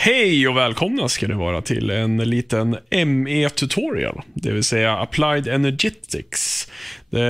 Hej och välkomna ska ni vara till en liten ME-tutorial, det vill säga Applied Energetics. Det,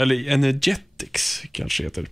eller Energetics kanske heter.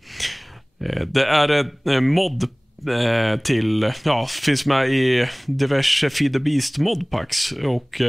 Eh, det är en eh, mod eh, till, ja, finns med i diverse Feed the Beast modpacks och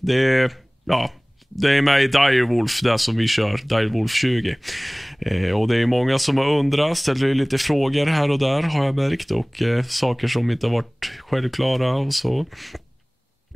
det ja, det är med i Direwolf, det som vi kör, Direwolf 20. Eh, och Det är många som har undrat, ställer lite frågor här och där har jag märkt och eh, saker som inte har varit självklara och så.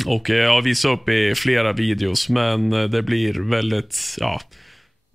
Och eh, Jag har visat upp i flera videos, men eh, det blir väldigt, ja,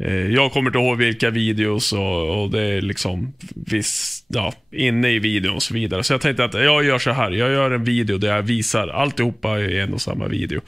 eh, jag kommer inte ihåg vilka videos och, och, det är liksom viss, ja, inne i videon och så vidare. Så jag tänkte att jag gör så här. Jag gör en video där jag visar alltihopa i en och samma video.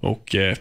Och eh,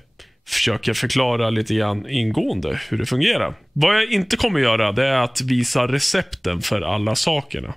försöker förklara lite grann ingående hur det fungerar. Vad jag inte kommer göra det är att visa recepten för alla sakerna.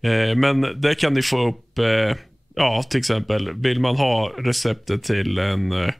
Eh, men det kan ni få upp, eh, ja till exempel vill man ha receptet till en eh,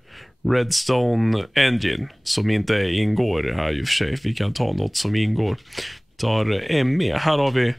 Redstone Engine som inte ingår i det här i och för sig. Vi kan ta något som ingår. Vi tar eh, ME. Här har vi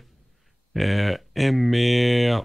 eh, ME-grejer.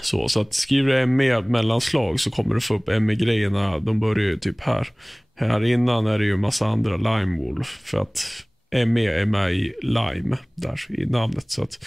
Så, så att skriver du ME mellanslag så kommer du få upp ME-grejerna. De börjar ju typ här. Här innan är det ju massa andra Lime Wolf. För att ME är med i Lime där i namnet. Så att,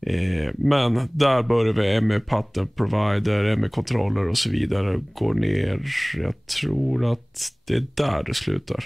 eh, men där börjar vi ME Pattern Provider, ME Controller och så vidare. Går ner. Jag tror att det är där det slutar.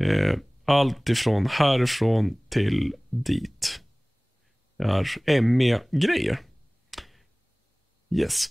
Eh, allt ifrån härifrån till dit är ME-grejer. Yes.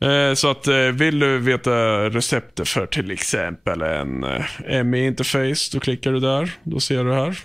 Eh, så att eh, vill du veta receptet för till exempel en eh, ME-interface, då klickar du där. Då ser du här.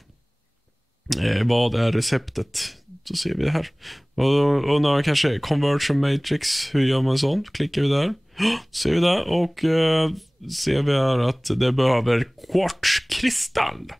Eh, vad är receptet? Då ser vi det här. Och då undrar kanske conversion matrix, hur gör man sånt? Klickar vi där. Ser vi där och eh, ser vi här att det behöver kvartskristall.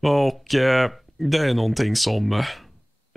Och eh, det är någonting som eh,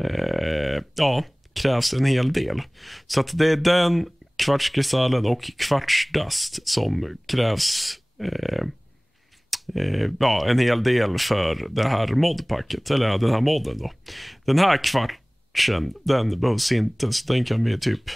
eh ja, krävs en hel del. Så att det är den kvartskristallen och kvartsdust som krävs eh, eh, ja, en hel del för det här modpacket, eller den här modden då. Den här kvartsen, den behövs inte, så den kan vi typ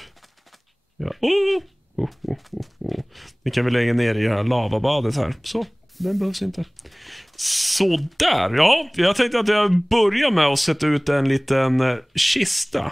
ja, oh, oh, oh, oh, oh, oh. Den kan vi lägga ner i det här lavabadet här. Så, den behövs inte. Sådär, ja. Jag tänkte att jag börjar med att sätta ut en liten eh, kista.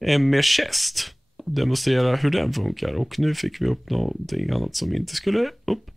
ME Chest. Demonstrera hur den funkar. Och nu fick vi upp någonting annat som inte skulle upp.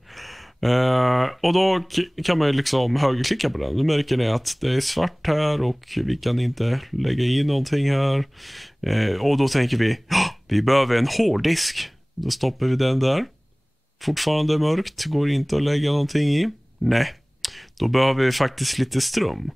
Uh, och då kan man ju liksom högerklicka på den. Då märker ni att det är svart här och vi kan inte lägga in någonting här. Uh, och då tänker vi, vi behöver en hårddisk. Då stoppar vi den där. Fortfarande mörkt, går inte att lägga någonting i. Nej, då behöver vi faktiskt lite ström.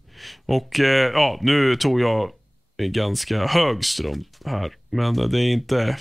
Och uh, ja, nu tog jag ganska hög ström här. Men det är inte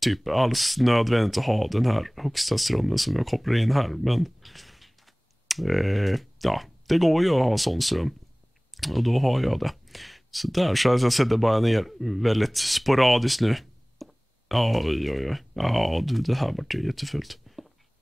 typ alls nödvändigt att ha den här högsta strömmen som jag kopplar in här. Men eh, ja, det går ju att ha sån ström. Och då har jag det. Så där, så jag sätter bara ner väldigt sporadiskt nu. Ja, oj, oj, oj. Ja, du, det här vart ju jättefult.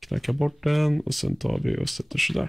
Knacka bort den och sen tar vi och sätter sådär.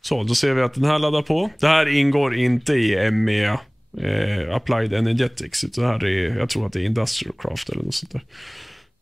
Så, då ser vi att den här laddar på. Det här ingår inte i ME eh, Applied Energetics. Utan det här är, jag tror att det är Industrial Craft eller något sånt där.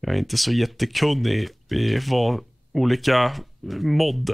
Jag är inte så jättekunnig i vad olika mod,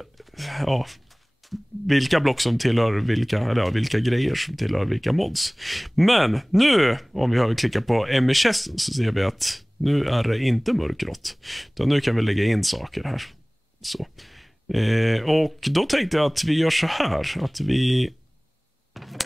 ja, vilka block som tillhör vilka, eller ja, vilka grejer som tillhör vilka mods. Men nu, om vi har klickat på MHS, så ser vi att nu är det inte mörkgrått. Nu kan vi lägga in saker här. Så. Eh, och då tänkte jag att vi gör så här, att vi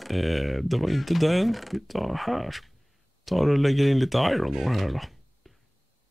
Eh, det var inte den. Vi tar här. Tar och lägger in lite iron ore här då.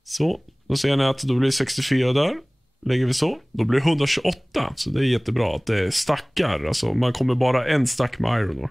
Så, då ser ni att då blir 64 där. Lägger vi så. Då blir det 128. Så det är jättebra att det är stackar. Alltså man kommer bara en stack med iron ore.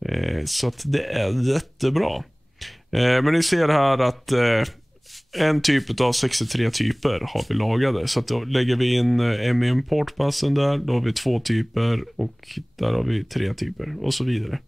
Eh, så att det är jättebra. Eh, men ni ser här att eh, en typ av 63 typer har vi lagrade. Så då lägger vi in eh, ME importpassen där. Då har vi två typer och där har vi tre typer och så vidare.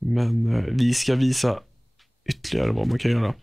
Men eh, vi ska visa ytterligare vad man kan göra.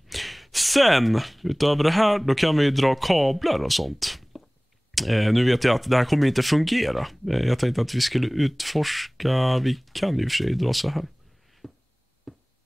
Sen, utöver det här, då kan vi dra kablar och sånt. Eh, nu vet jag att det här kommer inte fungera. Eh, jag tänkte att vi skulle utforska, vi kan ju för sig dra så här.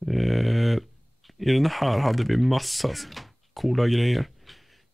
Eh, i den här hade vi massa coola grejer.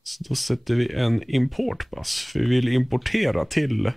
Så då sätter vi en importbus. För vi vill importera till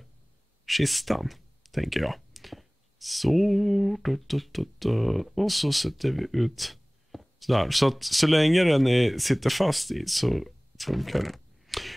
kistan, tänker jag. Så, du, du, du, och så sätter vi ut sådär. Så att så länge den är, sitter fast i så funkar det.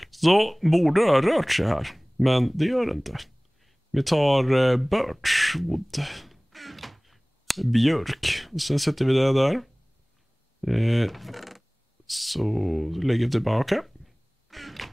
Så borde det ha rört sig här, men det gör det inte. Vi tar eh, birchwood. Björk. Och sen sätter vi det där. Eh, så lägger vi tillbaka.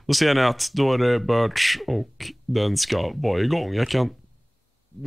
Då ser ni att då är det birch och den ska vara igång. Jag kan,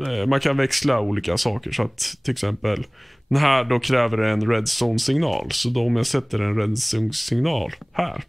eh, man kan växla olika saker. Så att till exempel den här då kräver en redstone-signal. Så då om jag sätter en redstone-signal här.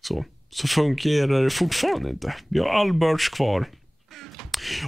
Så, så fungerar det fortfarande inte. Vi har all birch kvar.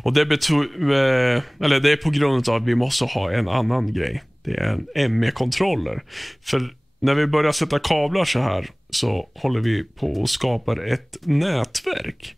Och det, eh, eller det är på grund av att vi måste ha en annan grej. Det är en ME-kontroller. För när vi börjar sätta kablar så här så håller vi på och skapar ett nätverk.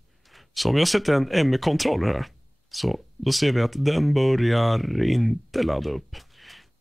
Så om jag sätter en ME-kontroll här så då ser vi att den börjar inte ladda upp.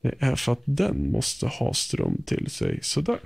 Det är för att den måste ha ström till sig sådär.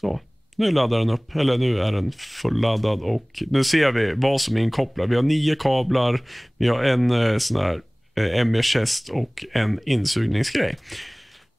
Så. Nu laddar den upp, eller nu är den fulladdad och nu ser vi vad som är inkopplat. Vi har nio kablar, vi har en eh, sån här eh, ME-chest och en insugningsgrej.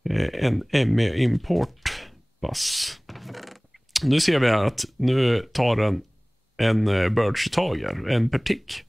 Eh, en ME import bass. Nu ser vi här att nu tar den en eh, birch i en per tick.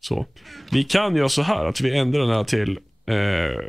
Så. Vi kan göra så här att vi ändrar den här till eh,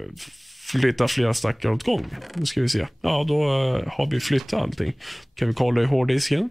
flytta flera stackar åt gång. Nu ska vi se. Ja, då eh, har vi flyttat allting. Då kan vi kolla i hårddisken.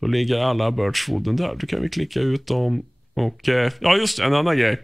Då ligger alla birchwooden där. Då kan vi klicka ut dem. Och, eh, ja, just det, en annan grej.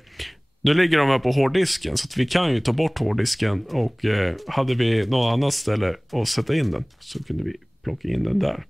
Nu ligger de här på hårddisken, så vi kan ju ta bort hårddisken. Och eh, hade vi något annat ställe att sätta in den, så kunde vi plocka in den där.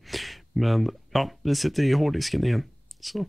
Men ja, vi sätter i hårddisken igen. Så.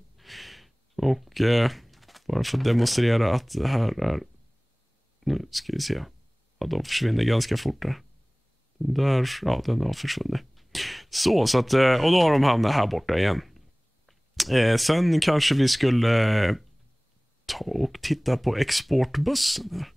Och eh, bara för att demonstrera att det här är... Nu ska vi se ja, de försvinner ganska fort där. Den där, ja den har försvunnit. Så, så att, eh, och då har de hamnat här borta igen. Eh, sen kanske vi skulle ta och titta på exportbussen. Här.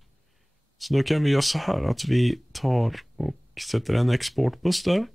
Så då kan vi göra så här att vi tar och sätter en exportbuss där.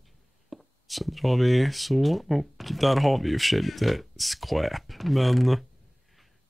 Sen drar vi så och där har vi ju för sig lite skräp. Men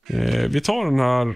eh, vi tar den här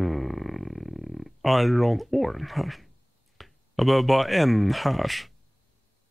Mm, Iron Oren här. Jag behöver bara en här.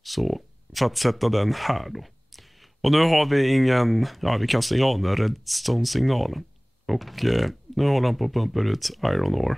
Så, för att sätta den här då. Och nu har vi ingen, ja vi kan stänga av den redstone-signalen. Och eh, nu håller han på att pumpa ut Iron Ore.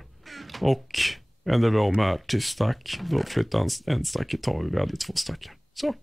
Och ändrar vi om här till stack. Då flyttar han en stack i taget. Vi hade två stackar. Så.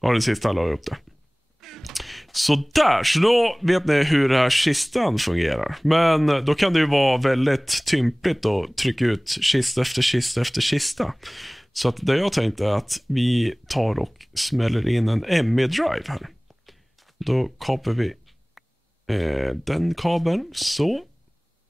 Ja, den sista la jag upp det. Sådär, så då vet ni hur den här kistan fungerar. Men eh, då kan det ju vara väldigt tympligt att trycka ut kista efter kista efter kista. Så att det jag tänkte är att vi tar och smäller in en ME-drive här. Då kapar vi eh, den kabeln, så.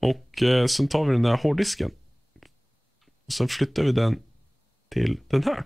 Och eh, sen tar vi den där hårddisken. Och sen flyttar vi den till den här.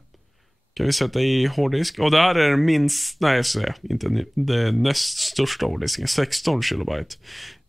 Kan vi sätta i hårddisk. Och det här är minst, nej så är inte det näst största hårddisken. 16 kilobyte.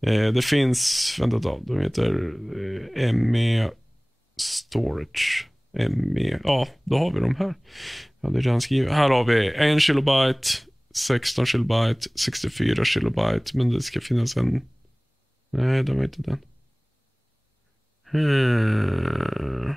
Eh, det finns, vänta då, de heter eh, ME Storage. ME, ja då har vi de här. Jag hade redan skrivit. Här har vi 1 kilobyte, 16 kilobyte, 64 kilobyte. Men det ska finnas en, nej det var inte den. Hmm.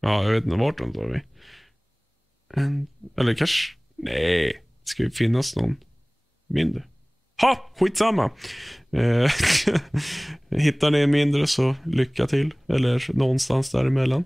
Ja, jag vet inte vart den tar vi. En, eller kanske, nej, det ska ju finnas någon mindre. Ha, skitsamma. Eh, hittar ni en mindre så lycka till. Eller någonstans däremellan.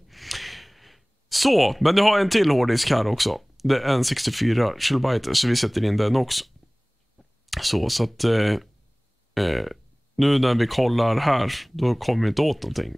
Så, men du har en till hårddisk här också. Det är en 64 kilobyte, så vi sätter in den också. Så, så att eh, eh, nu när vi kollar här, då kommer vi inte åt någonting.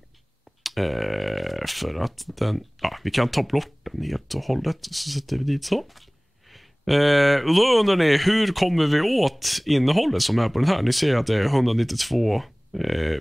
Eh, för att den, ja, vi kan ta bort den helt och hållet. Så sätter vi dit så. Eh, och då undrar ni, hur kommer vi åt innehållet som är på den här? Ni ser att det är 192 eh,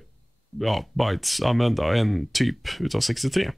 ja, bytes använda, en typ utav 63.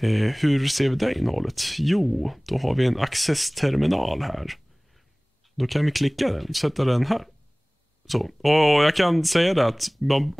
Eh, hur ser vi det innehållet? Jo, då har vi en accessterminal här. Då kan vi klicka den, sätta den här. Så. Och jag kan säga det att man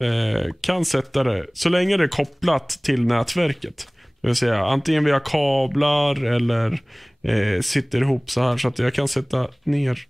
eh, kan sätta det, så länge det är kopplat till nätverket. Det vill säga antingen via kablar eller eh, sitter ihop så här så att jag kan sätta ner.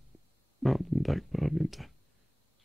Ja, den där behöver vi inte.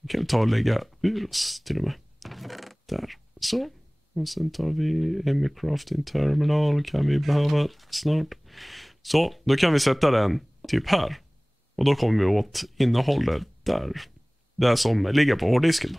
Vi kan ta och lägga ur oss till och med. Där, så. Och sen tar vi Emicrafting Terminal kan vi behöva snart. Så, då kan vi sätta den typ här. Och då kommer vi åt innehållet där. Det som ligger på hårddisken.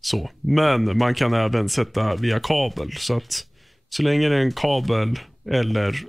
Så, men man kan även sätta via kabel. Så att så länge det är en kabel eller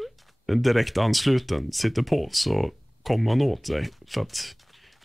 en direkt ansluten sitter på så kommer man åt dig. För att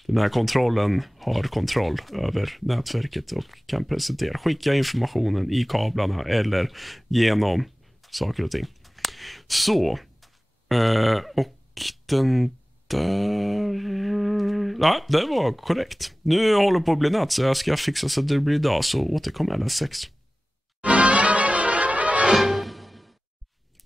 den här kontrollen har kontroll över nätverket och kan presentera, skicka informationen i kablarna eller genom saker och ting. Så. Eh, och den där... Ja, det var korrekt. Nu håller det på att bli natt så jag ska fixa så att det blir dag så återkommer jag sex.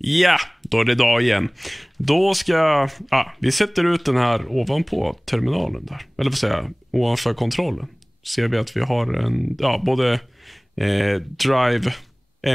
Ja, då är det dag igen. Då ska, ah, vi sätter ut den här ovanpå terminalen där. Eller vad säger jag, ovanför kontrollen. Ser vi att vi har en, ja, både eh, drive,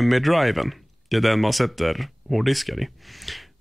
ME-driven. Det är den man sätter hårddiskar i.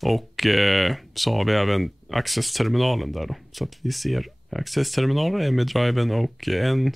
Och eh, så har vi även access-terminalen där då. Så att vi ser access-terminalen, ME-driven och en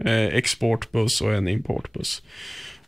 eh, exportbuss och en importbuss.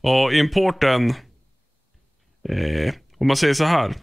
Och importen eh, om man säger så här.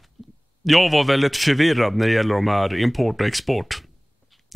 Jag var väldigt förvirrad när det gäller de här import och export.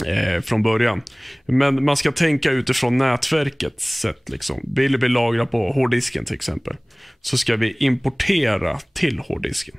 Eh, från början. Men man ska tänka utifrån nätverkets sätt. Liksom. Vill vi lagra på hårddisken till exempel. Så ska vi importera till hårddisken.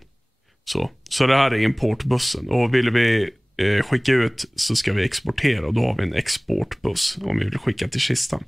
Så, så det här är importbussen. Och vill vi eh, skicka ut så ska vi exportera. Och då har vi en exportbuss om vi vill skicka till kistan.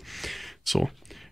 Så.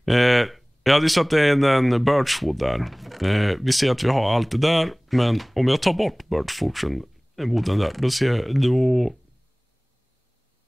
Eh, jag hade satt in en Birchwood där. Eh, vi ser att vi har allt det där, men om jag tar bort Birchwooden där, då ser jag, då...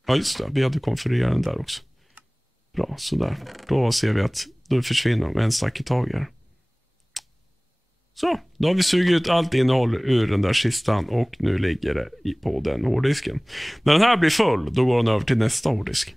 Ja, just det. Vi hade konfigurerat den där också. Bra, sådär. Då ser vi att då försvinner de en stack i taget. Så, då har vi sugit ut allt innehåll ur den där kistan och nu ligger det på den hårddisken. När den här blir full, då går den över till nästa hårddisk.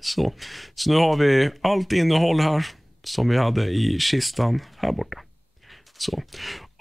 Så, så nu har vi allt innehåll här som vi hade i kistan här borta. Så.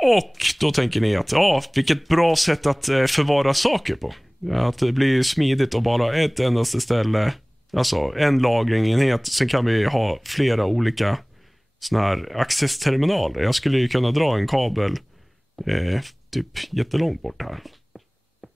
Och då tänker ni att, ja, vilket bra sätt att eh, förvara saker på. Att det blir smidigt att bara ha ett endaste ställe, alltså en lagringenhet. Sen kan vi ha flera olika sådana här accessterminaler. Jag skulle ju kunna dra en kabel eh, typ jättelångt bort här.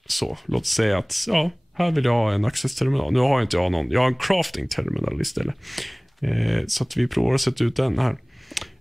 Så, låt säga att, ja, här vill jag ha en accessterminal. Nu har inte jag någon, jag har en crafting terminal istället. Eh, så att vi provar att sätta ut den här.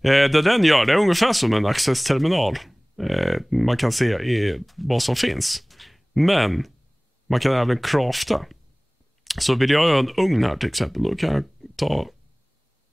Eh, det den gör, det är ungefär som en accessterminal. Eh, man kan se vad som finns. Men man kan även crafta. Så vill jag göra en ugn här till exempel, då kan jag ta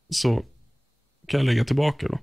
så kan jag lägga tillbaka då.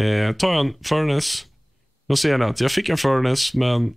Eh, tar jag en furnace, då ser ni att jag fick en furnace, men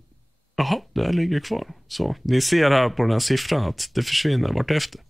jaha, det här ligger kvar. Så, ni ser här på den här siffran att det försvinner vartefter.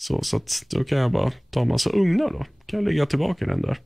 Så, så att då kan jag bara ta en massa ugnar då. Kan jag lägga tillbaka den där.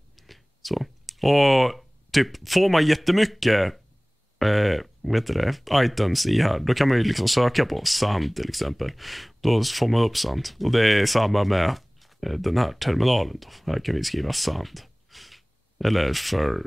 Så. Och typ, får man jättemycket eh, vet det, items i här, då kan man ju liksom söka på sand till exempel. Då får man upp sand. Och det är samma med eh, den här terminalen. Då. Här kan vi skriva sand. Eller för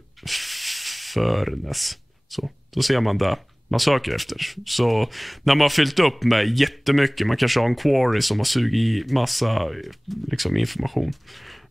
förnes. Så, då ser man där man söker efter. Så när man har fyllt upp med jättemycket, man kanske har en quarry som har sugit i massa liksom, information.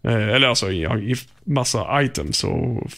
Eh, eller alltså i, i massa items och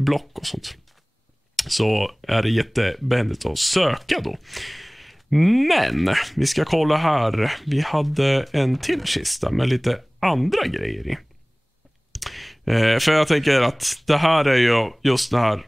block och sånt. Så är det jättebehändigt att söka då. Men, vi ska kolla här. Vi hade en till kista med lite andra grejer i. Eh, för jag tänker att det här är ju just den här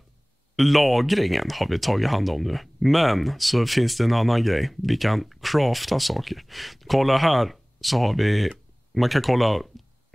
lagringen har vi tagit hand om nu. Men så finns det en annan grej. Vi kan crafta saker. Kolla här så har vi, man kan kolla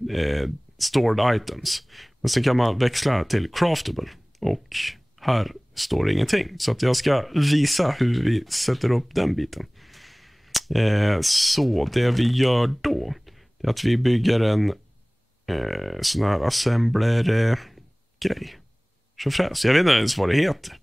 eh, stored items. Men sen kan man växla till craftable. Och här står det ingenting. Så att jag ska visa hur vi sätter upp den biten. Eh, så det vi gör då, är att vi bygger en eh, sån här assembler-grej. Eh, Tjofräs. Jag vet inte ens vad det heter.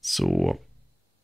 Så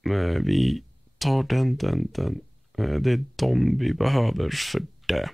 eh, vi tar den, den, den. Eh, det är de vi behöver för det.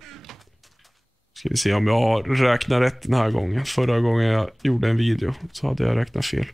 Ska vi se om jag har räknat rätt den här gången. Förra gången jag gjorde en video så hade jag räknat fel.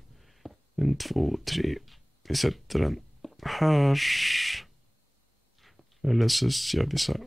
En, två, tre. Vi sätter den här. Eller så gör vi så här.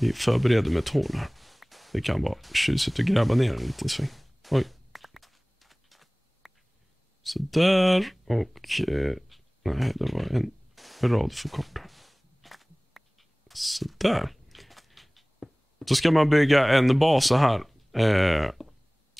Vi förbereder med ett hål här. Det kan vara tjusigt att gräva ner en liten sväng. Oj. Sådär och... Eh, nej, det var en rad för kort. Sådär. Då ska man bygga en bas så här. Eh,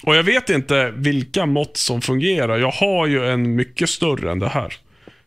och jag vet inte vilka mått som fungerar. Jag har ju en mycket större än det här.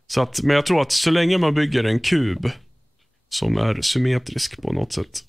Så att, men jag tror att så länge man bygger en kub som är symmetrisk på något sätt.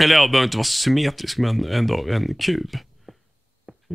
Eller ja, behöver inte vara symmetrisk, men ändå en kub.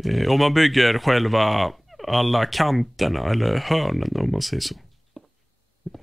Eh, om man bygger själva alla kanterna, eller hörnen om man säger så.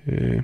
Eh,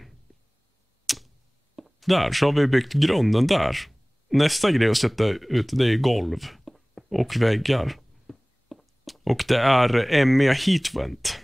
där, så har vi byggt grunden där. Nästa grej att sätta ut, det är golv och väggar. Och det är ME Heatvent.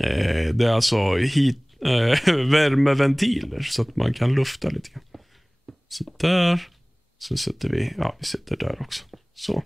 Eh, det är alltså heat, eh, värmeventiler så att man kan lufta lite grann. Så där. Så sätter vi, ja vi sätter där också. Så.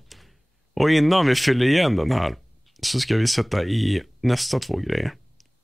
Och innan vi fyller igen den här så ska vi sätta i nästa två grejer.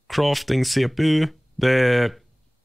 Crafting CPU. Det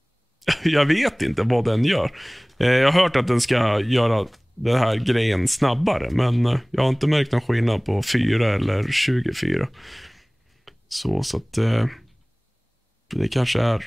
jag vet inte vad den gör. Eh, jag har hört att den ska göra den här grejen snabbare, men eh, jag har inte märkt någon skillnad på 4 eller 24. Så, så att eh, det kanske är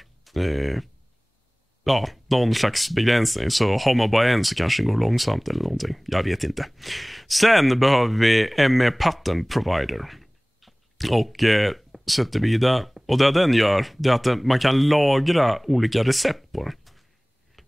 ja, någon slags begränsning. Så har man bara en så kanske den går långsamt eller någonting. Jag vet inte. Sen behöver vi ME Pattern Provider. Och eh, sätter vi det. Och det den gör, det är att man kan lagra olika recept på den.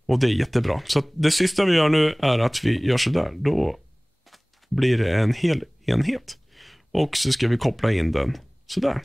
Och det är jättebra. Så det sista vi gör nu är att vi gör sådär. Då blir det en hel enhet. Och så ska vi koppla in den sådär.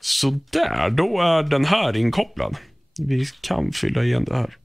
Sådär, då är den här inkopplad. Vi kan fylla igen det här.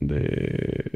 Det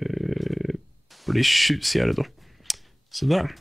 blir tjusigare då. Sådär.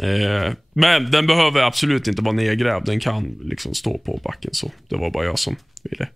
Eh, men den behöver absolut inte vara nedgrävd. Den kan liksom stå på backen så. Det var bara jag som ville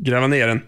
gräva ner den.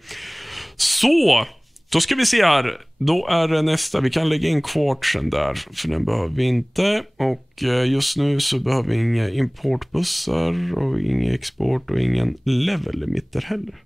Så, då ska vi se här. Då är det nästa. Vi kan lägga in quartsen där, för den behöver vi inte. Och eh, just nu så behöver vi inga importbussar och ingen export och ingen level limiter heller.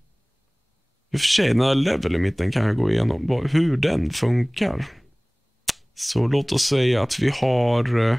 I och för sig, den här level limiten kan jag gå igenom hur den funkar. Så låt oss säga att vi har eh,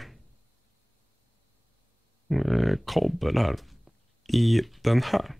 eh kobbel här i den här.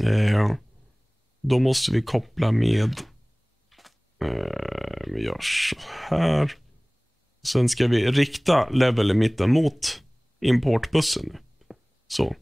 Eh, då måste vi koppla med, eh, vi gör så här. Sen ska vi rikta level i mitten mot importbussen. Så.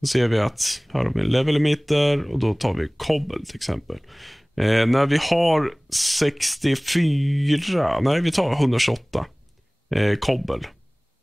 Då ser vi att här har vi en level emitter och då tar vi kobbel till exempel. Eh, när vi har 64, nej vi tar 128 eh, kobbel.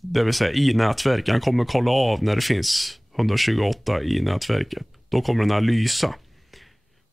Det vill säga i nätverket. Han kommer kolla av när det finns 128 i nätverket. Då kommer den här lysa.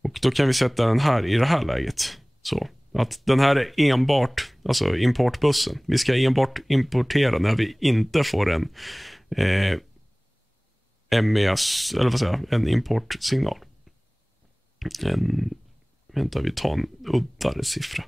Och Då kan vi sätta den här i det här läget. Så att Den här är enbart alltså importbussen. Vi ska enbart importera när vi inte får en eh, MES, eller vad säger jag, en importsignal. En Vänta, vi tar en uddare siffra.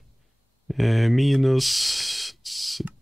Eh, minus,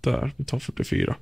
där, vi tar 44.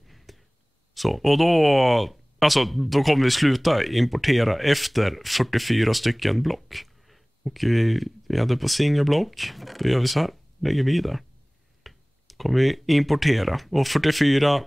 Så, och då, alltså, då kommer vi sluta importera efter 44 stycken block. Och vi, vi hade på single block. Då gör vi så här, lägger vi där. Då kommer vi importera. Och 44,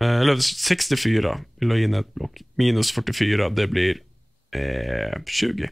Eh, eller 64, vi la in ett block. Minus 44, det blir eh, 20.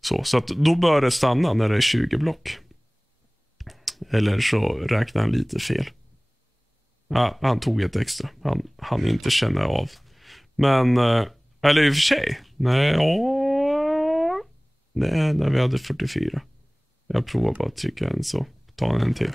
Så, så att då bör det stanna när det är 20 block. Eller så räknar han lite fel. Ah, han tog ett extra. Han han inte känna av. Men, eh, eller i och för sig. Nej, åh. Nej, när vi hade 44. Jag provar bara att trycka en så. Ta en till.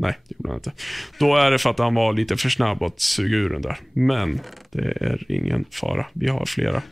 Nej, det gjorde han inte. Då är det för att han var lite för snabb att suga ur den där. Men det är ingen fara. Vi har flera.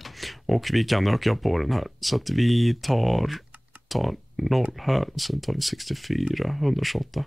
Och vi kan öka på den här. Så att vi tar, tar 0 här. Och sen tar vi 64, 128.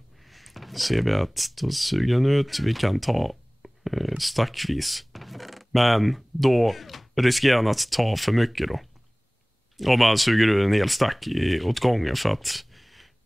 Ser vi att då suger den ut. Vi kan ta eh, stackvis. Men då riskerar han att ta för mycket då. Om man suger ur en hel stack i, åt gången. För att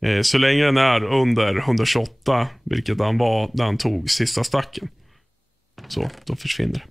Eh, så länge den är under 128, vilket han var när han tog sista stacken. Så, då försvinner det.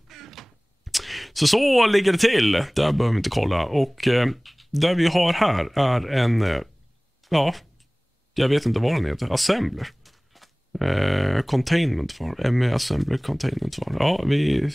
Så så ligger det till. Där behöver vi inte kolla. Och eh, det vi har här är en, eh, ja, jag vet inte vad den heter, assembler. Eh, containment var, ME assembler containment var. Ja, vi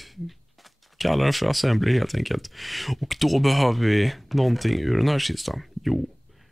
kallar den för assembler helt enkelt. Och då behöver vi någonting ur den här kistan. Jo,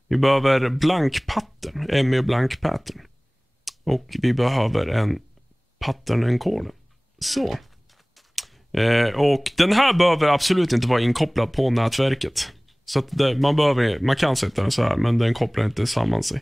vi behöver blank pattern, ME blank pattern. Och vi behöver en pattern encoder. Så. Eh, och den här behöver absolut inte vara inkopplad på nätverket. Så att det, man, behöver, man kan sätta den så här, men den kopplar inte samman sig.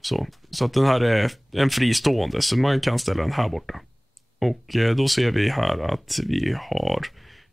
Så, så att den här är en fristående, så man kan ställa den här borta. Och eh, då ser vi här att vi har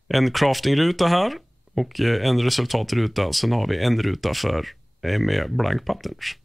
en crafting-ruta här och eh, en resultatruta. Sen har vi en ruta för Eh, med blank patterns.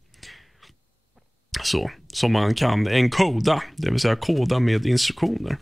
Så, som man kan encoda, det vill säga koda med instruktioner.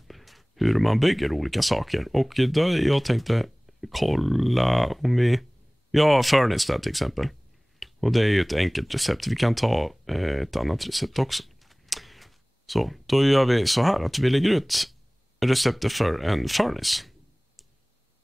Hur man bygger olika saker. Och då jag tänkte kolla om vi, vi har Furnace där till exempel. Och det är ju ett enkelt recept. Vi kan ta eh, ett annat recept också. Så, då gör vi så här att vi lägger ut receptet för en furnace.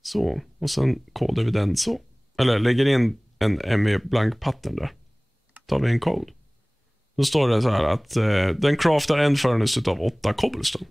Så, och sen kodar vi den så. Eller lägger in en ME blank pattern där. Tar vi en code. Då står det så här att eh, den craftar en furnace utav åtta cobblestone.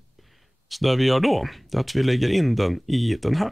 Så det vi gör då, är att vi lägger in den i den här.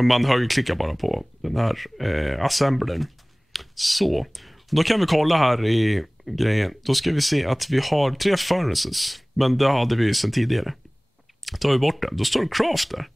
Man högerklickar bara på den här eh, assemblern. Så. Då kan vi kolla här i grejen. Då ska vi se att vi har tre furnaces. Men det hade vi ju sedan tidigare. Tar vi bort den. Då står det craft där.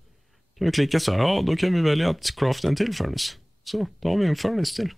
Då kan vi klicka så här. Ja, då kan vi välja att crafta en till furnace. Så, då har vi en furnace till.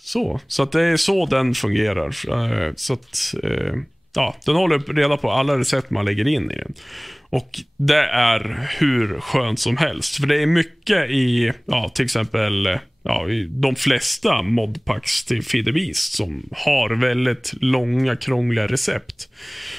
Så, så att det är så den fungerar. Eh, så att, eh, ja, den håller reda på alla recept man lägger in i den. Och det är hur skönt som helst. För det är mycket i, ja, till exempel ja, de flesta modpacks till Feeder Beast som har väldigt långa, krångliga recept.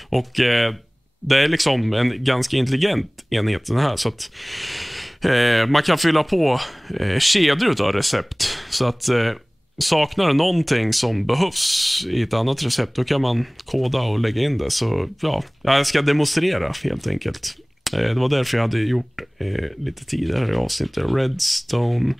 Och eh, det är liksom en ganska intelligent enhet den här. Så att eh, man kan fylla på eh, kedjor av recept. Så att eh, saknar det någonting som behövs i ett annat recept, då kan man koda och lägga in det. Så ja, jag ska demonstrera helt enkelt. Eh, det var därför jag hade gjort eh, lite tidigare i avsnittet. Redstone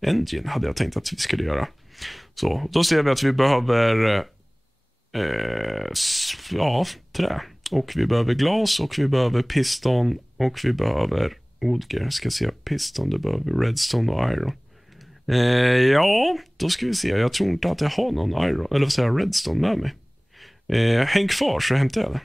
Engine hade jag tänkt att vi skulle göra. Så, då ser vi att vi behöver eh, ja, trä. Och vi behöver glas och vi behöver piston och vi behöver Odger. Ska se, piston, du behöver redstone och iron. Eh, ja, då ska vi se. Jag tror inte att jag har någon iron, eller vad säger jag, redstone med mig. Eh, häng kvar så hämtar jag det.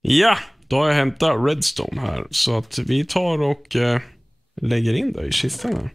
Ja, då har jag hämtat Redstone här. Så att vi tar och eh, lägger in det i kistan här.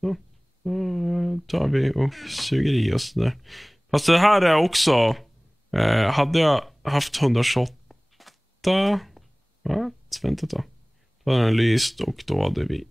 Så. Då eh, tar vi och suger i oss det. Fast det här är också... Eh, hade jag haft 128... Va? Vänta då. Då hade den lyst och då hade vi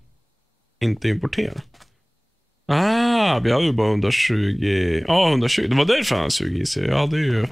inte importerat. Ah, vi hade ju bara 120. Ja, 120. Det var därför han sug i sig. Jag hade ju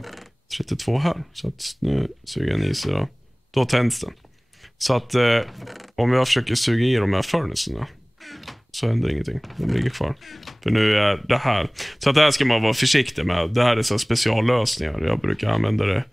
32 här. Så att nu suger den i sig då. Då tänds den. Så att eh, om jag försöker suga i de här furnacerna så händer ingenting. De ligger kvar. För nu är det här. Så att det här ska man vara försiktig med. Det här är så speciallösningar. Jag brukar använda det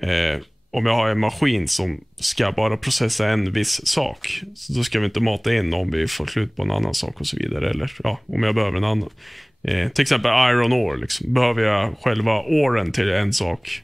eh, om jag har en maskin som ska bara processa en viss sak. Så då ska vi inte mata in om vi får slut på en annan sak och så vidare. Eller ja, om jag behöver en annan. Eh, till exempel iron ore. Liksom. Behöver jag själva åren till en sak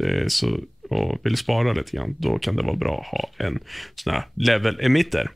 eh, så, och vill spara lite grann, då kan det vara bra att ha en sån här level emitter.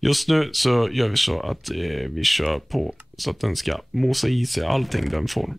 Just nu så gör vi så att eh, vi kör på så att den ska mosa i sig allting den får.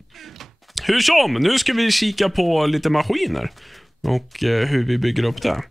Hur som, nu ska vi kika på lite maskiner och eh, hur vi bygger upp det.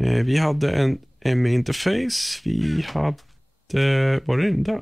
Eh, vi hade en ME-interface. Vi hade, var det den där?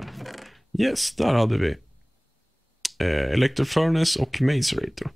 Yes, där hade vi eh, Furnace och Macerator.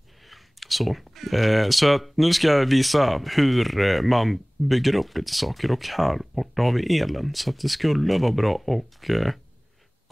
Så, eh, så att nu ska jag visa hur man bygger upp lite saker och här borta har vi elen. Så att det skulle vara bra att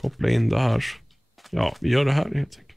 koppla in det här. Ja, vi gör det här helt enkelt.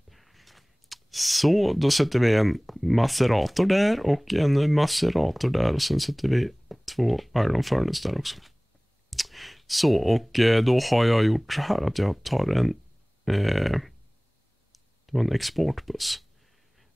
Så, då sätter vi en macerator där och en macerator där och sen sätter vi två iron furnace där också. Så, och eh, då har jag gjort så här att jag tar en Eh, det var en exportbuss.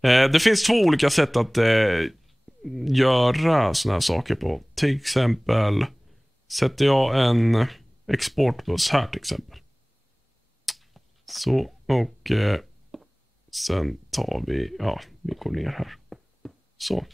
Eh, det finns två olika sätt att eh, göra sådana här saker på. Till exempel sätter jag en exportbuss här till exempel. Så, och eh, sen tar vi, ja, vi går ner här. Så.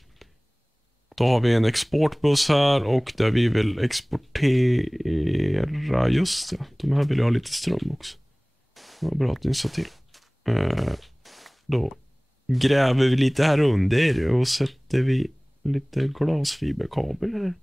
Då har vi en exportbuss här och där vi vill exportera, just det, de här vill jag ha lite ström också. Vad bra att ni sa till. Eh, då gräver vi lite här under och sätter vi lite glasfiberkabel här.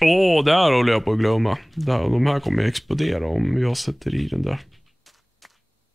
Åh, oh, där håller jag på att glömma. Där, de här kommer jag explodera om jag sätter i den där.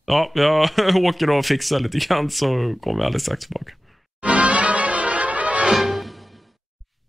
Ja, jag åker och fixar lite grann så kommer jag alldeles strax tillbaka.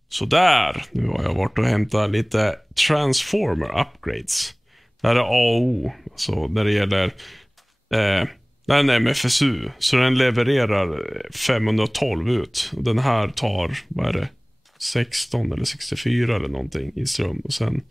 Sådär, nu har jag varit och hämtat lite transformer upgrades. Det här är AO, alltså när det gäller eh, här är en MFSU, så den levererar 512 ut. Den här tar, vad är det, 16 eller 64 eller någonting i ström. Och sen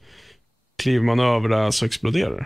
kliver man över det så exploderar det.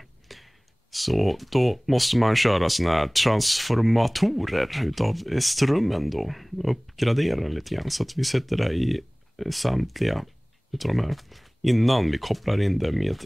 Så då måste man köra såna här transformatorer utav strömmen då. Uppgradera den lite grann. Så att vi sätter det i eh, samtliga utav de här. Innan vi kopplar in det med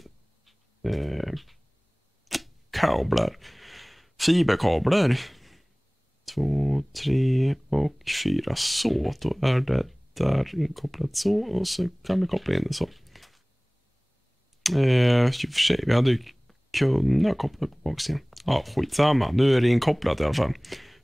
eh, kablar. Fiberkablar. Två, tre och fyra. Så, då är det där inkopplat så och så kan vi koppla in det så. Eh, I och för sig, vi hade ju Kunna koppla på baksidan. Ja, skitsamma. Nu är det inkopplat i alla fall.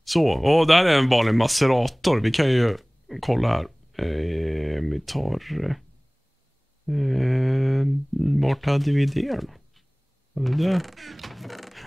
Så, och där är en vanlig macerator. Vi kan ju kolla här. Eh, vi tar... Eh, vart hade vi det då? Hade det?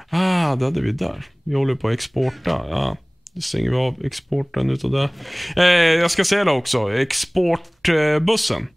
Ah, det hade vi där. Vi håller på att exporta. Ja. Då stänger vi av exporten utav det. Eh, jag ska säga det också. Exportbussen.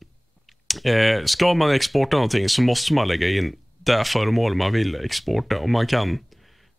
Eh, ska man exporta någonting så måste man lägga in det föremål man vill exportera. Och man kan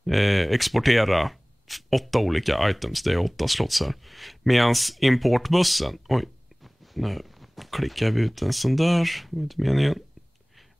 eh, exportera åtta olika items. Det är åtta slots här. Medan importbussen. Oj, nu klickar vi ut en sån där. Det var inte meningen.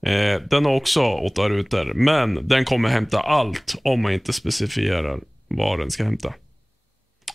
Eh, den har också åtta rutor, men den kommer hämta allt om man inte specificerar vad den ska hämta.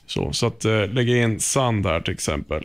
Så, så att eh, lägga in sand här till exempel.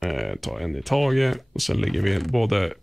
Eh, ta en i taget och sen lägger vi in både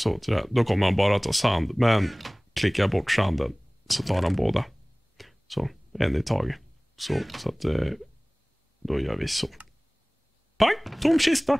så till det. Då kommer han bara ta sand, men klickar jag bort sanden så tar han båda. Så, en i taget. Så, så att eh, då gör vi så. Pang, tom kista.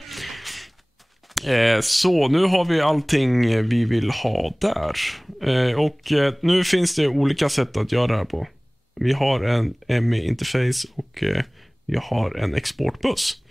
Eh, så nu har vi allting vi vill ha där. Eh, och eh, nu finns det olika sätt att göra det här på. Vi har en ME-interface och eh, vi har en exportbuss.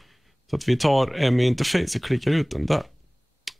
Så att vi tar ME-interface och klickar ut den där.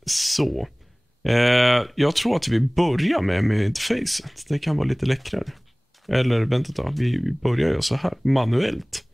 Så. Eh, jag tror att vi börjar med med interfacet. Det kan vara lite läckrare. Eller vänta då, vi, vi börjar ju så här manuellt.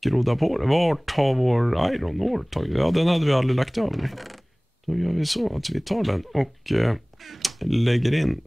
Groda på det. Vart har vår Iron Ore tagit? Ja, den hade vi aldrig lagt över. Då gör vi så att vi tar den och eh, lägger in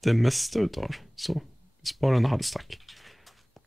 det mesta utav. Så, vi sparar en halv stack.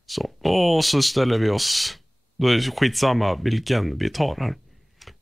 Så, och så ställer vi oss. Då är det skitsamma vilken vi tar här.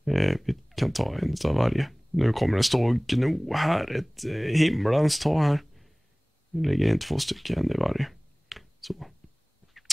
Eh, vi kan ta en av varje. Nu kommer den stå och gno här. Ett eh, himlans ta här. Vi lägger in två stycken i varje. Så.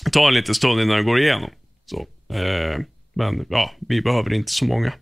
Det tar en liten stund innan det går igenom. Så, eh, men ja, vi behöver inte så många.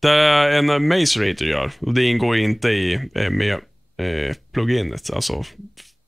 Det en Maze Rater gör, och det ingår inte i eh, med eh, pluginet. Alltså,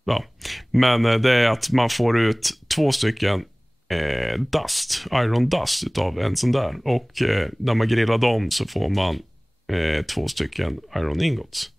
ja. Men eh, det är att man får ut två stycken eh, Dust, Iron Dust utav en sån där. Och eh, när man grillar dem så får man eh, två stycken Iron Ingots.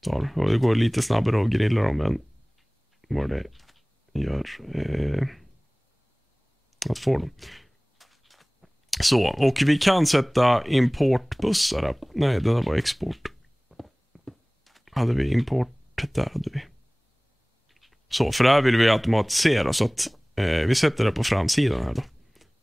Tar. Och det går lite snabbare att grilla dem än vad det gör eh, att få dem. Så, och vi kan sätta importbussar. Här. Nej, det där var export. Hade vi import? Där hade vi. Så, för det här vill vi automatisera så att eh, vi sätter det på framsidan här då.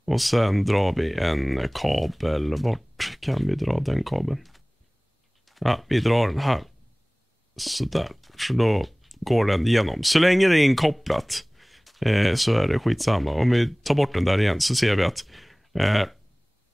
Och sen drar vi en kabel. Vart kan vi dra den kabeln? Ja, vi drar den här. Sådär. Så då går den igenom. Så länge det är inkopplat eh, så är det skitsamma. Om vi tar bort den där igen så ser vi att eh,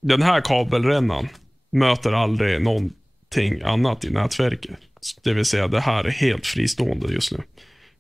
den här kabelrännan möter aldrig någonting annat i nätverket. Det vill säga det här är helt fristående just nu.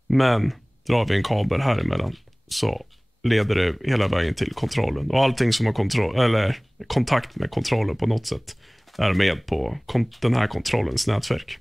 Men drar vi en kabel här emellan så leder det hela vägen till kontrollen. Och allting som har kontroll, eller kontakt med kontrollen på något sätt är med på den här kontrollens nätverk.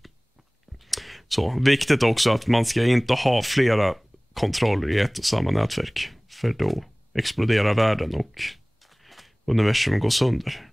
Så Viktigt också att man ska inte ha flera kontroller i ett och samma nätverk. För då exploderar världen och universum går sönder.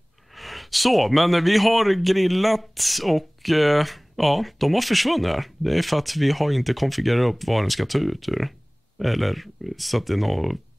Så, men vi har grillat och eh, ja, de har försvunnit här. Det är för att vi har inte konfigurerat upp vad den ska ta ut ur. Eller så att det är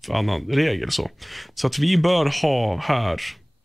annan regel så. Så att vi bör ha här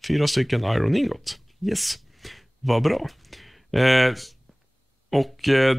fyra stycken Iron Ingot. Yes, vad bra. Eh, och eh,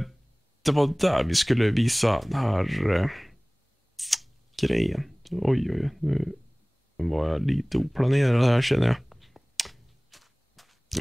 det var där vi skulle visa den här eh, grejen. Oj, oj, nu var jag lite oplanerad här känner jag.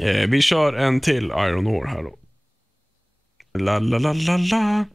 Eh, vi kör en till Iron Ore här då. La, la, la, la, la.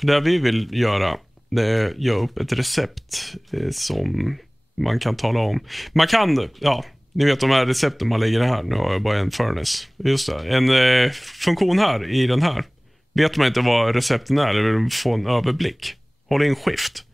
Det vi vill göra, det göra upp ett recept eh, som man kan tala om. Man kan, ja, ni vet de här recepten man lägger här. Nu har jag bara en furnace. Just det. En eh, funktion här i den här. Vet man inte vad recepten är eller vill få en överblick. Håll in skift.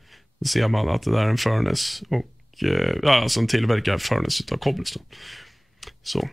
Då ser man att det där är en furnace. Och, eh, ja, alltså en tillverkare furnace utav cobblestone. Så.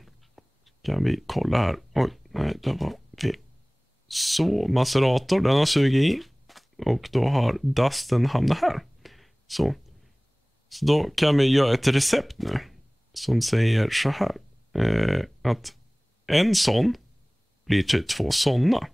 Kan vi kolla här. Oj, nej, det var fel. Så, macerator, den har sugit i. Och då har dusten hamnat här. Så. Så då kan vi göra ett recept nu. Som säger så här. Eh, att en sån blir till två såna.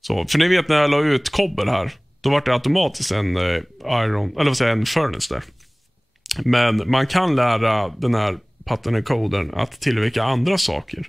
Så, för ni vet när jag la ut kobbel här. Då var det automatiskt en eh, iron, eller vad säger en furnace där. Men man kan lära den här pattern att tillverka andra saker.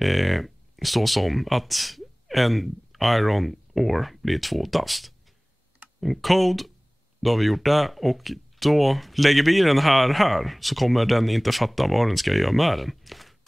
Eh, så som att en iron or blir två dust. En code, då har vi gjort det och då lägger vi den här här så kommer den inte fatta vad den ska göra med den.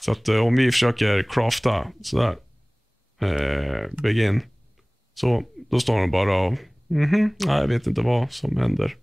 Så att eh, om vi försöker crafta sådär, eh, begin, så då står den bara och, mm -hmm, nej, jag vet inte vad som händer.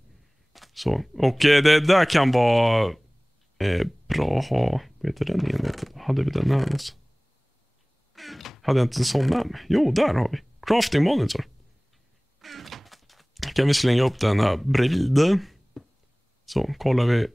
Så. Och eh, det där kan vara eh, bra att ha, vad heter den enheten? Hade vi den här alltså? Hade jag inte en sån med mig? Jo, där har vi. Crafting monitor. Kan vi slänga upp den här bredvid. Så, kollar vi.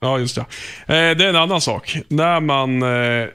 Ja, just det. Eh, det är en annan sak. När man eh,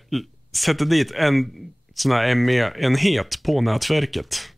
sätter dit en sån här ME-enhet på nätverket.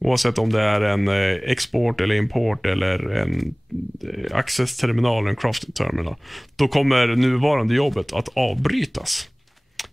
Oavsett om det är en eh, export eller import eller en eh, access-terminal, en crafting terminal. Då kommer nuvarande jobbet att avbrytas.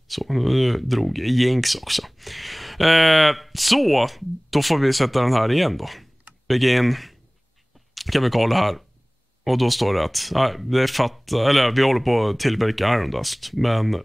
Så, nu drog Jinx också. Eh, så, då får vi sätta den här igen då. Begin. Kan vi kolla här. Och då står det att, nej, det fattar, eller vi håller på att tillverka Iron Dust, men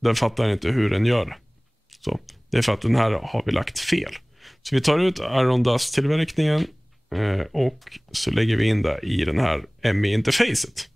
den fattar inte hur den gör det. Så, det är för att den här har vi lagt fel. Så vi tar ut Iron Dust-tillverkningen eh, och så lägger vi in det i den här ME-interfacet.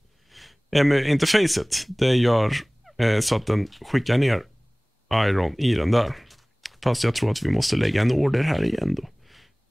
ME-interfacet, det gör eh, så att den skickar ner Iron i den där. Fast jag tror att vi måste lägga en order här igen då.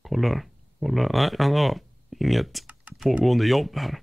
Kolla. Kolla. Nej, han har inget pågående jobb här.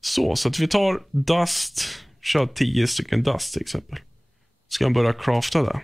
Så, så att vi tar Dust. Kör 10 stycken Dust till exempel. Ska han börja crafta det.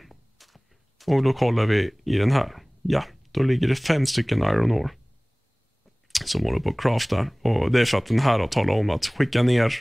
Och då kollar vi i den här. Ja, då ligger det fem stycken Iron Ore. Som håller på att crafta. Och det är för att den här har talat om att skicka ner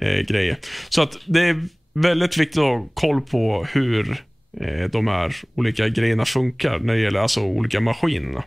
eh, grejer. Så att det är väldigt viktigt att ha koll på hur Eh, de här olika grejerna funkar när det gäller alltså olika maskinerna.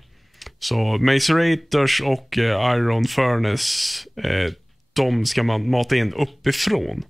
Så Macerators och eh, Iron Furnace, eh, de ska man mata in uppifrån.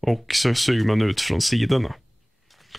Och så suger man ut från sidorna.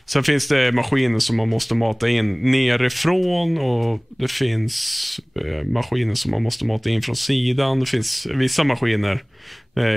Sen finns det maskiner som man måste mata in nerifrån och det finns maskiner som man måste mata in från sidan. Det finns vissa maskiner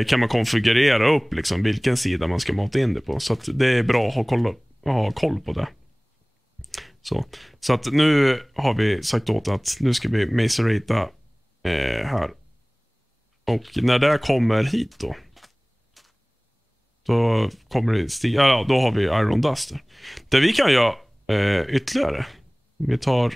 kan man konfigurera upp liksom vilken sida man ska mata in det på. Så det är bra att ha koll, att ha koll på det. Så, så att nu har vi sagt åt att nu ska vi macerata eh, här. Och när det kommer hit då. Då kommer det stiga, ja, då har vi Iron Duster. Det vi kan göra eh, ytterligare. Vi tar,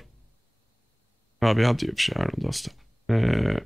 ja vi hade ju i och för sig Iron Duster. Eh,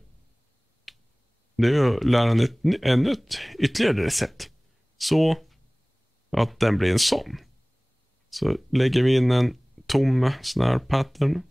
det är ju att lära en, ett, ännu ett ytterligare recept. Så att den blir en sån. Så lägger vi in en tom sån här pattern.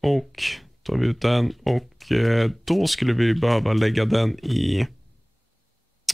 Och tar vi ut den och eh, då skulle vi behöva lägga den i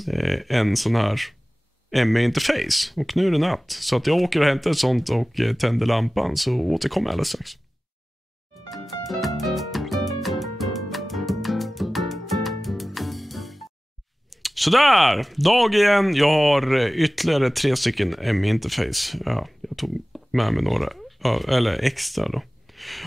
eh, en sån här ME-interface. Och nu är det natt. Så att jag åker och hämtar ett sånt och eh, tänder lampan så återkommer jag alldeles strax. Sådär, dag igen. Jag har eh, ytterligare tre stycken M-interface. Ja, jag tog med mig några, eller extra då.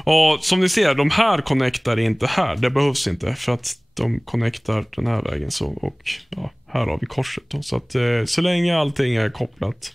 Och Som ni ser, de här connectar inte här. Det behövs inte för att de connectar den här vägen. så och ja, Här har vi korset. Då. Så, att, eh, så länge allting är kopplat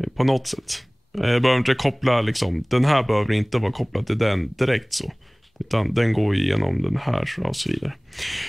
eh, på något sätt. Jag behöver inte koppla, liksom, den här behöver inte vara kopplad till den direkt. så. Utan den går igenom den här och så vidare.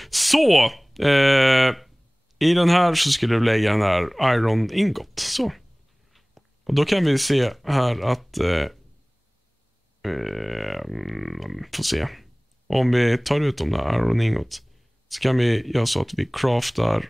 Så, eh, i den här så skulle du lägga den här Iron Ingot. Så. Och Då kan vi se här att eh, eh, får se. Om vi tar ut de där Iron Ingot så kan vi göra så att vi craftar,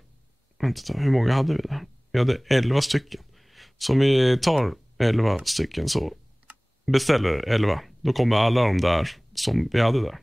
vänta, hur många hade vi där? Vi hade 11 stycken. Så om vi tar 11 stycken så beställer 11, då kommer alla de där som vi hade där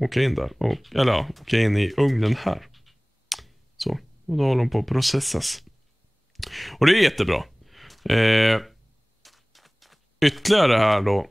åka in där. Och, eller ja, åka in i ugnen här. Och då håller de på att processas. Och det är jättebra. Eh, ytterligare här då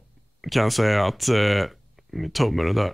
kan jag säga att, eh, vi tömmer det där.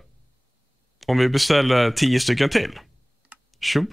Om vi beställer tio stycken till. Tjup.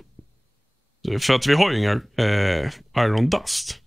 För att vi har ju inga eh, Iron Dust.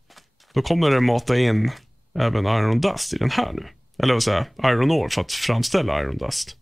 Då kommer det mata in även Iron Dust i den här nu. Eller vad säger Iron Ore för att framställa Iron Dust.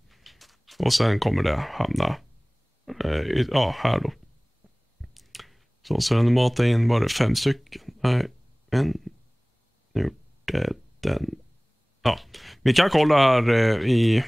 Och sen kommer det hamna eh, i, ja, här då. Så, så den matar in, var det fem stycken? Nej, en. Nu gjorde den. Ja, vi kan kolla här eh, i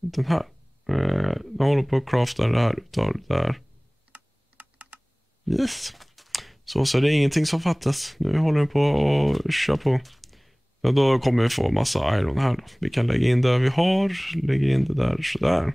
den här. Eh, jag håller på att crafta det här utav det där. Yes. Så, så det är ingenting som fattas. Nu håller den på att köra på. Ja, då kommer vi få massa iron här. Då. Vi kan lägga in det vi har, lägga in det där sådär.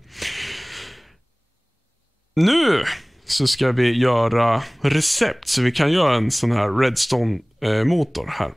Nu så ska vi göra recept så vi kan göra en sån här Redstone-motor eh, här.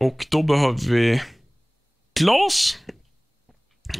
Och då behöver vi glas.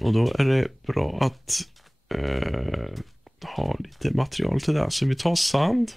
Och då är det bra att eh, ha lite material till det. Så vi tar sand.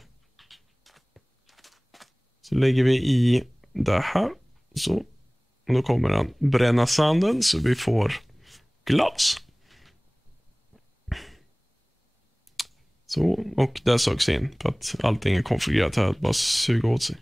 Så lägger vi i det här. Så. Och då kommer den bränna sanden så vi får glas. Så, och där sögs in för att allting är konfigurerat här. Att bara suga åt sig.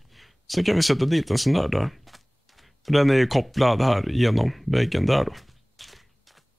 Sen kan vi sätta dit en sån där där. För den är ju kopplad här genom väggen där då.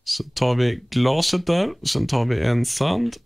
Så tar vi glaset där och sen tar vi en sand.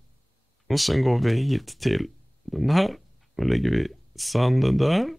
Och sen går vi hit till den här. Och lägger vi sanden där.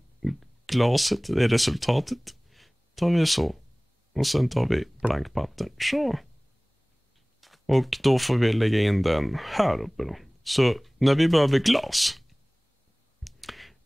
Glaset det är resultatet. Tar vi så. Och sen tar vi blankpattern. Så. Och då får vi lägga in den här uppe då. Så när vi behöver glas.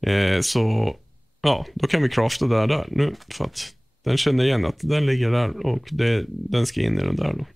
Eh, så ja, då kan vi crafta där där nu. För att den känner igen att den ligger där och det, den ska in i den där då.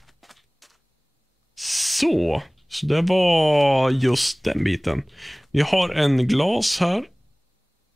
Så, så det var just den biten. Vi har en glas här.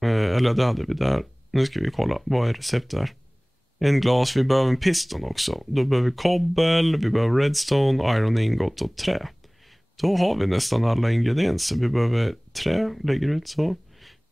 Eh, eller det hade vi där. Nu ska vi kolla, vad är receptet här? En glas, vi behöver en piston också. Då behöver vi kobbel, vi behöver redstone, iron ingot och trä. Då har vi nästan alla ingredienser. Vi behöver trä, lägger ut så.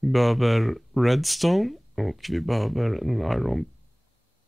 Vi behöver redstone och vi behöver en iron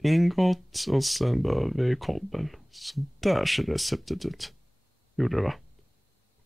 ingot och sen behöver vi kobbel. Så där ser receptet ut. Gjorde det va?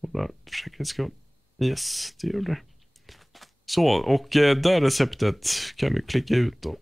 Kolla för säkerhets skull. Yes, det gjorde det. Så, och eh, det receptet kan vi klicka ut då.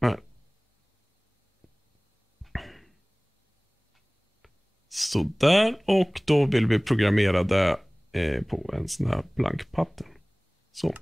Här. Sådär, och då vill vi programmera det eh, på en sån här blank pattern. Så.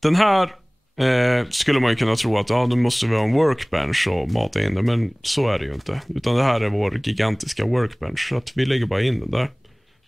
Den här eh, skulle man ju kunna tro att ja, nu måste vi ha en workbench och mata in det, men så är det ju inte. Utan det här är vår gigantiska workbench, så att vi lägger bara in den där.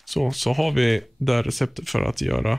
Så, så har vi det receptet för att göra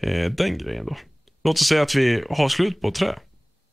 eh, den grejen då. Låt oss säga att vi har slut på trä.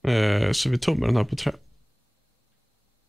Eh, så vi tummar den här på trä.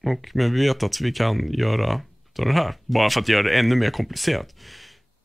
Och, men vi vet att vi kan göra den här. Bara för att göra det ännu mer komplicerat.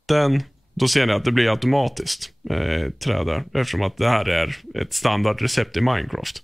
Den då ser ni att det blir automatiskt eh, trä där. Eftersom att det här är ett standardrecept i Minecraft.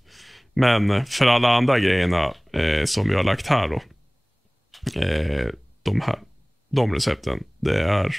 Men eh, för alla andra grejerna eh, som vi har lagt här då. Eh, de här. de recepten. Det är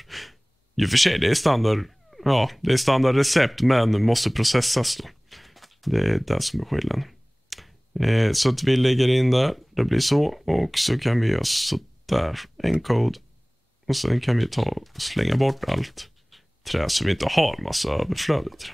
ju för sig, det är standard, ja, det är standardrecept men måste processas då. Det är det som är skillnaden. Eh, så att vi lägger in där, det blir så och så kan vi göra så. Där. en kod. Och sen kan vi ta och slänga bort allt trä så vi inte har massa överflödigt trä.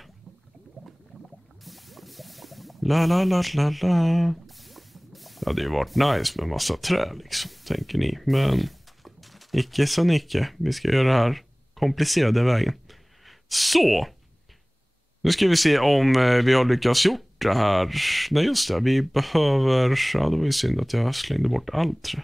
La, la, la, la, la. Det hade ju varit nice med massa trä, liksom, tänker ni. Men icke så icke. Vi ska göra det här komplicerade vägen. Så. Nu ska vi se om eh, vi har lyckats gjort det här. Nej, just det. Vi behöver... Ja, det var ju synd att jag slängde bort allt trä.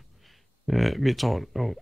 Eh, vi tar... Oh.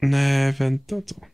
Nej, vänta då.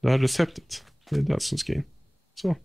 Det här receptet. Det är det som ska in. Så.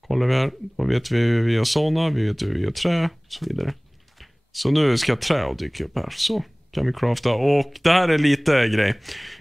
Kollar vi här. Då vet vi hur vi gör sådana. Vi vet hur vi gör trä. Och så vidare. Så nu ska trä dyka upp här. Så kan vi crafta. Och det här är lite grej.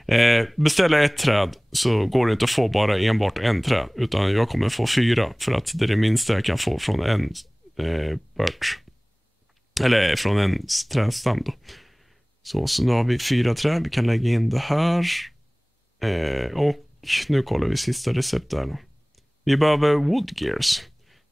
Eh, beställer ett träd så går det inte att få bara enbart en träd. Utan jag kommer få fyra. För att det är det minsta jag kan få från en eh, birch. Eller från en trädstam då. Så, så nu har vi fyra träd. Vi kan lägga in det här. Eh, och nu kollar vi sista recept där då. Vi behöver wood gears.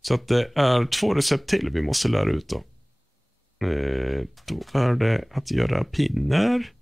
Så att det är två recept till vi måste lära ut då. Eh, då är det att göra pinnar.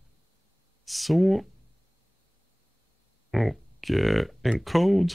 Så. Och eh, en code.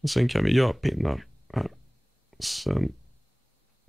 Och sen kan vi göra pinnar här. Sen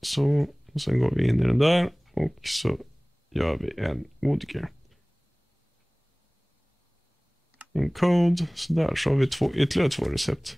så. Och sen går vi in i den där. Och så gör vi en woodgear. En code. Sådär. Så har vi två, ytterligare två recept.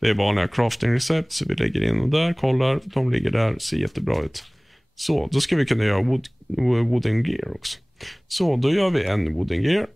Det är vanliga crafting-recept, så vi lägger in dem där, kollar. De ligger där, ser jättebra ut. Så, då ska vi kunna göra wood, wooden gear också. Så, då gör vi en wooden gear.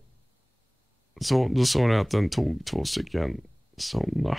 Så, då såg ni att den tog två stycken sådana.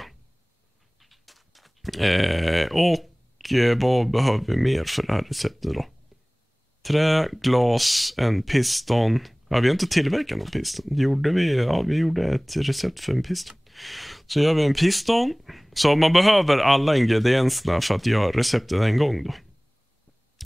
Eh, och och eh, vad behöver vi mer för det här receptet då? Trä, glas, en piston. Ja, vi har inte tillverkat någon piston. Gjorde vi? Ja, vi gjorde ett recept för en piston. Så gör vi en piston. Så man behöver alla ingredienserna för att göra receptet en gång då.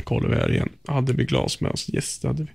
Kollar vi här igen. Hade vi glas med oss? Yes, det hade vi.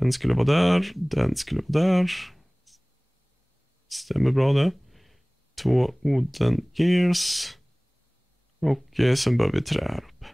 Den skulle vara där. Den skulle vara där. Stämmer bra det. Två Oden gears. Och eh, sen behöver vi trä här uppe.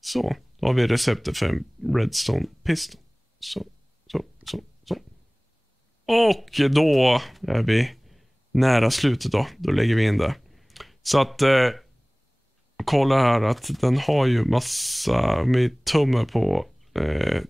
Så, då har vi receptet för en redstone piston. Så, så, så, så. Och då är vi nära slutet då. Då lägger vi in det. Så att eh, kolla här att den har ju massa, med tummen på eh,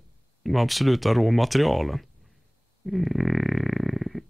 de absoluta råmaterialen. Mm,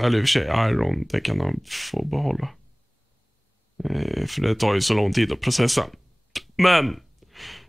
eller i och för sig iron, det kan han få behålla. Eh, för det tar ju så lång tid att processa. Men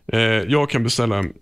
eh, jag kan beställa en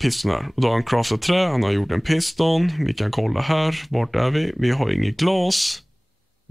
piston här. Och då har han craftat trä, han har gjort en piston. Vi kan kolla här, vart är vi? Vi har inget glas.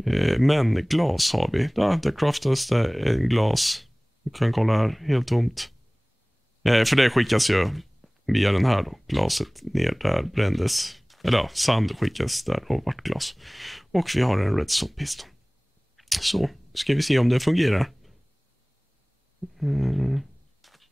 Eh, men glas har vi. Där, där craftas det en glas. Du kan kolla här, helt tomt. Eh, för det skickas ju via den här då. Glaset ner där brändes. Eller ja, sand skickas där och vart glas. Och vi har en redstone piston. Så, ska vi se om den fungerar. Mm.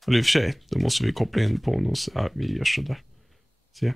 Eller i och för sig, då måste vi koppla in på något. Ja, ah, vi gör sådär. Se.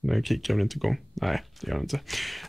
Den kickar väl inte igång? Nej, det gör den inte.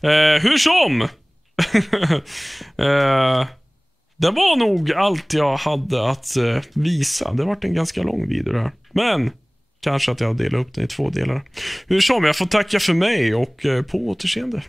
Eh, hur som! eh, det var nog allt jag hade att eh, visa. Det varit en ganska lång video det här. Men kanske att jag delar upp den i två delar. Hur som, jag får tacka för mig och eh, på återseende.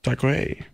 Tack och hej.